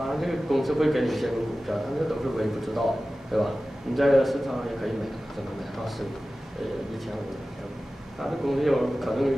当然这个公司会给你一些股票，但这都是微不足道，对吧？你在市场上也可以买，怎么买到十呃一千五，一千五但是公司有可能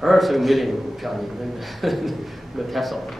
二十个 million 的股票，你那那太少了。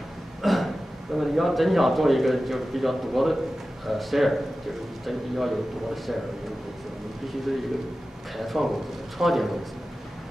那么你要真想做一个就比较多的呃 share，就是真要有多的 share 的一个公司，你必须是一个开创公司、创建公司，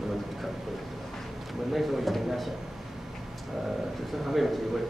那么可能会。我那时候已经在想，呃，只是还没有机会。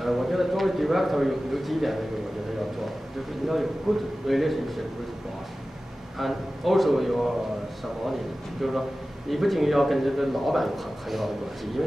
呃，我觉得作为 director 有有几点那个我觉得要做，就是你要有 good relationship with boss，and also your salary，就是说你不仅要跟这个老板有很很好的关系，因为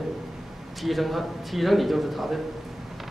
提升他，提升你就是他的，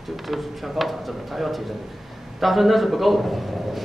就就是全靠他，这个，他要提升你。但是那是不够的，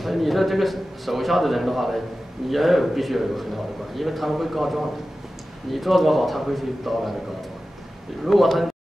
那你的这个手下的人的话呢，你也有必须要有很好的关系，因为他们会告状的。你做多好，他会去老板的告状。如果他。